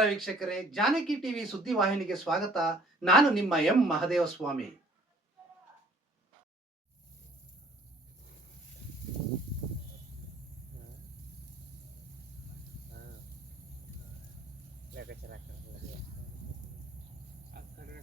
ನಮಸ್ಕಾರ ವೀಕ್ಷಕರೇ ಜಾನಕಿ ಟಿವಿ ಸುದ್ದಿವಾಹಿನಿಗೆ ಸ್ವಾಗತ ನಾನು ನಿಮ್ಮ ಎಂ ಮಹದೇವಸ್ವಾಮಿ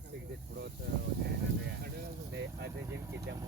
ಸಿಗದೆ ಕೊಡೋದು ಅದೇ ಜನ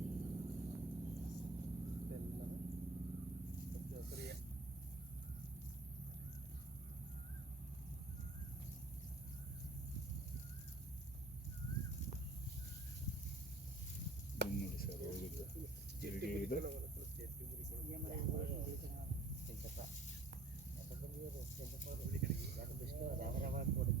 ಗಾಡಿ ತಗೊಂಡು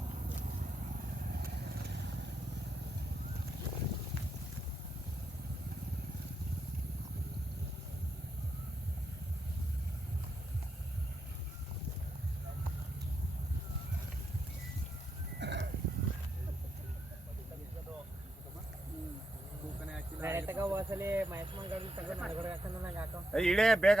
ಇಳೆ ಬೇಗ.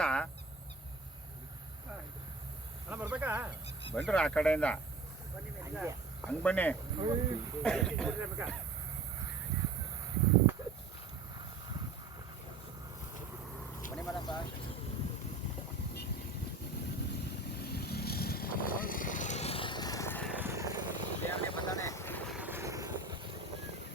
ಬರಬೇಕಾ? ಬಂದ್ರ ಆ ಕಡೆಯಿಂದ. ಹಂಗೆ ಬನ್ನಿ.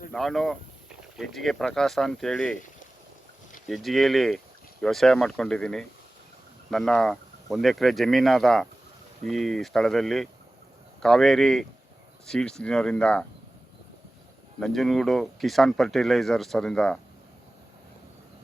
ನಾನು ಹೆಜ್ಜಿಗೆ ಪ್ರಕಾಶ ಅಂತೇಳಿ ಹೆಜ್ಜಿಗೆಯಲ್ಲಿ ವ್ಯವಸಾಯ ಮಾಡ್ಕೊಂಡಿದ್ದೀನಿ. ನನ್ನ ಒಂದು ಎಕರೆ ಜಮೀನಾದ ಈ ಸ್ಥಳದಲ್ಲಿ ಕಾವೇರಿ ಸೀಡ್ಸ್ನವರಿಂದ ನಂಜನಗೂಡು ಕಿಸಾನ್ ಫರ್ಟಿಲೈಸರ್ಸ್ ಅವರಿಂದ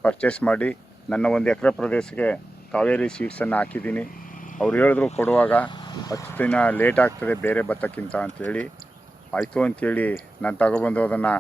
ಪರ್ಚೇಸ್ ಮಾಡಿ ನನ್ನ ಒಂದು ಎಕರೆ ಪ್ರದೇಶಕ್ಕೆ ಕಾವೇರಿ ಸೀಡ್ಸನ್ನು ಹಾಕಿದ್ದೀನಿ. ಅವ್ರು ಹೇಳಿದ್ರು ಕೊಡುವಾಗ ಹತ್ತು ದಿನ ಲೇಟ್ ಆಗ್ತದೆ ಬೇರೆ ಭತ್ತಕ್ಕಿಂತ ಅಂತೇಳಿ. ಆಯಿತು ಅಂಥೇಳಿ ನಾನು ತಗೊಬಂದು ಅದನ್ನು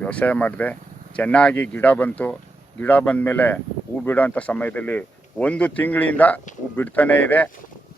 ವ್ಯವಸಾಯ ಮಾಡಿದೆ. ಚೆನ್ನಾಗಿ ಗಿಡ ಬಂತು. ಗಿಡ ಬಂದ ಮೇಲೆ ಹೂ ಬಿಡೋಂಥ ಸಮಯದಲ್ಲಿ ಒಂದು ತಿಂಗಳಿಂದ ಹೂ ಬಿಡ್ತಾನೇ ಇದೆ.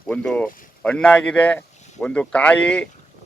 ಒಂದು ಹಣ್ಣಾಗಿದೆ, ಒಂದು ಕಾಯಿ,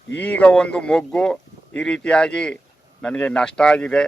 ಈಗ ಒಂದು ಮೊಗ್ಗು ಈ ರೀತಿಯಾಗಿ ನನಗೆ ನಷ್ಟ ಆಗಿದೆ.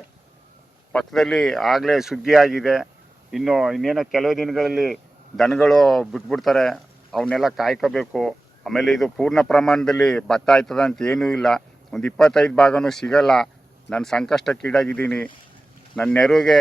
ಪಕ್ಕದಲ್ಲಿ ಆಗಲೇ ಸುಗ್ಗಿ ಆಗಿದೆ. ಇನ್ನು ಇನ್ನೇನೋ ಕೆಲವು ದಿನಗಳಲ್ಲಿ ದನಗಳು ಬಿಟ್ಬಿಡ್ತಾರೆ. ಅವನ್ನೆಲ್ಲ ಕಾಯ್ಕೋಬೇಕು. ಆಮೇಲೆ ಇದು ಪೂರ್ಣ ಪ್ರಮಾಣದಲ್ಲಿ ಭತ್ತ ಆಯ್ತದ ಅಂತ ಏನೂ ಇಲ್ಲ. ಒಂದು ಇಪ್ಪತ್ತೈದು ಭಾಗನೂ ಸಿಗಲ್ಲ. ನಾನು ಸಂಕಷ್ಟಕ್ಕೀಡಾಗಿದ್ದೀನಿ ನನ್ನ ನೆರವಿಗೆ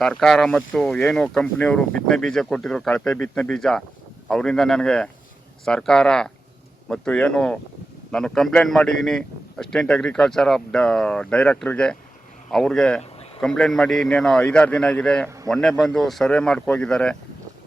ಸರ್ಕಾರ ಮತ್ತು ಏನು ಕಂಪ್ನಿಯವರು ಬಿತ್ತನೆ ಬೀಜ ಕೊಟ್ಟಿದ್ರು, ಕಳಪೆ ಬಿತ್ತನೆ ಬೀಜ, ಅವರಿಂದ ನನಗೆ ಸರ್ಕಾರ ಮತ್ತು ಏನು ನಾನು ಕಂಪ್ಲೇಂಟ್ ಮಾಡಿದ್ದೀನಿ. ಅಸಿಸ್ಟೆಂಟ್ ಅಗ್ರಿಕಲ್ಚರ್ ಆಫ್ ಡ ಡೈರೆಕ್ಟ್ರಿಗೆ ಅವ್ರಿಗೆ ಕಂಪ್ಲೇಂಟ್ ಮಾಡಿ ಇನ್ನೇನೋ ಐದಾರು ದಿನ ಆಗಿದೆ. ಮೊನ್ನೆ ಬಂದು ಸರ್ವೆ ಮಾಡ್ಕೋಗಿದ್ದಾರೆ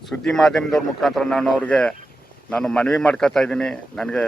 ಸುದ್ದಿ ಮಾಧ್ಯಮದವ್ರ ಮುಖಾಂತರ ನಾನು ಅವ್ರಿಗೆ, ನಾನು ಮನವಿ ಮಾಡ್ಕೊತಾ ಇದ್ದೀನಿ. ನನಗೆ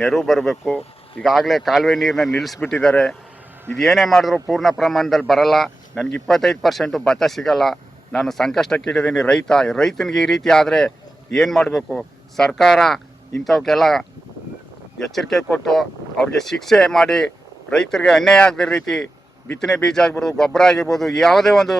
ನೆರವು ಬರಬೇಕು. ಈಗಾಗಲೇ ಕಾಲುವೆ ನೀರನ್ನ ನಿಲ್ಲಿಸ್ಬಿಟ್ಟಿದ್ದಾರೆ ಇದು ಏನೇ ಮಾಡಿದ್ರು ಪೂರ್ಣ ಪ್ರಮಾಣದಲ್ಲಿ ಬರಲ್ಲ. ನನಗೆ ಇಪ್ಪತ್ತೈದು ಪರ್ಸೆಂಟು ಭತ್ತ ಸಿಗಲ್ಲ. ನಾನು ಸಂಕಷ್ಟಕ್ಕಿಡಿದ್ದೀನಿ ರೈತ, ರೈತನಿಗೆ ಈ ರೀತಿ ಆದರೆ ಏನು ಮಾಡಬೇಕು? ಸರ್ಕಾರ ಇಂಥವಕ್ಕೆಲ್ಲ ಎಚ್ಚರಿಕೆ ಕೊಟ್ಟು ಅವ್ರಿಗೆ ಶಿಕ್ಷೆ ಮಾಡಿ ರೈತರಿಗೆ ಅನ್ಯಾಯ ಆಗದ ರೀತಿ ಬಿತ್ತನೆ ಬೀಜ ಆಗಿರ್ಬೋದು ಗೊಬ್ಬರ ಆಗಿರ್ಬೋದು, ಯಾವುದೇ ಒಂದು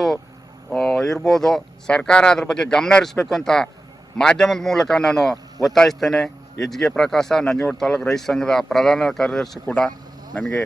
ಇರ್ಬೋದು. ಸರ್ಕಾರ ಅದ್ರ ಬಗ್ಗೆ ಗಮನ ಹರಿಸ್ಬೇಕು ಅಂತ ಮಾಧ್ಯಮದ ಮೂಲಕ ನಾನು ಒತ್ತಾಯಿಸ್ತೇನೆ. ಎಚ್ಗೆ ಪ್ರಕಾಶ ನಂಜನಗೂಡು ತಾಲೂಕು ರೈತ ಸಂಘದ ಪ್ರಧಾನ ಕಾರ್ಯದರ್ಶಿ ಕೂಡ ನನಗೆ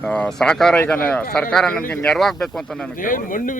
ಆ, ಸಹಕಾರ ಈಗ ಸರ್ಕಾರ ನನಗೆ ನೆರವಾಗಬೇಕು ಅಂತ ನನಗೆ ಏನ್ ಮಣ್ಣು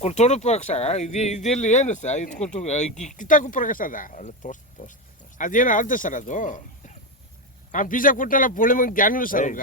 ಕೊಡ್ತೋಡು ಪ್ರಕಾಶ. ಇದು ಇದೆಲ್ಲ ಏನು ಸರ್? ಇದು ಕೊಟ್ಟು ಕಿತ್ತಾಕು ಪ್ರಕಾಶ ಅದ? ಅಲ್ಲಿ ತೋರ್ಸ್ ತೋರ್ಸ್ ಅದೇನು ಅಲ್ದ ಸರ್ ಅದು? ಆ ಬೀಜ ಕೊಟ್ಟಲ್ಲ ಪುಳಿ ಮಂಗ್ ಜ್ಞಾನ ಸರ್ ಏಯ್,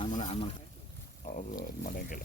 ಆಮೇಲೆ ಸುಮ್ಮನಿರ್ರಿ ಅವರು ಇದು ಮಾಡೋಂಗಿಲ್ಲ.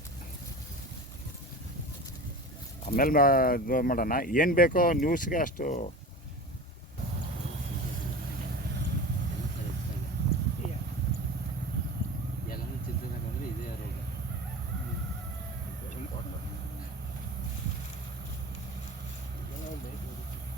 ಆಮೇಲೆ ಇದು ಮಾಡೋಣ. ಏನು ಬೇಕೋ ನ್ಯೂಸ್ಗೆ ಅಷ್ಟು.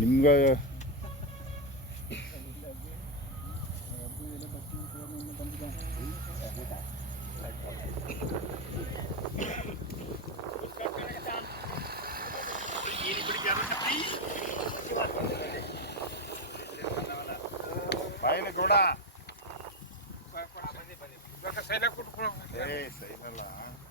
ನಿಮ್ಗೆ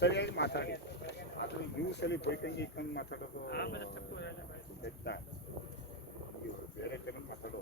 ಸರಿಯಾಗಿ ಮಾತಾಡಿ ಆದ್ರೆ ನ್ಯೂಸಲ್ಲಿ ಬೇಕಂಗೆ ಇಕ್ಕಂಗೆ ಮಾತಾಡೋದು ನೀವು ಬೇರೆ ಕಡೆ ಮಾತಾಡೋ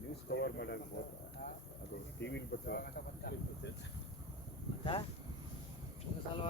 ನ್ಯೂಸ್ ಕವರ್ ಮಾಡೋದು ಅದು ಟಿ ವಿಲಿ ಸಲ